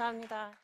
감사합니다.